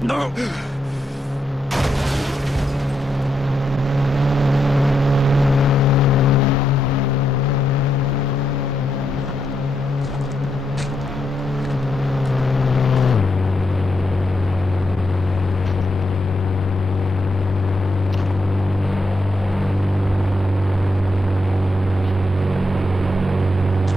No!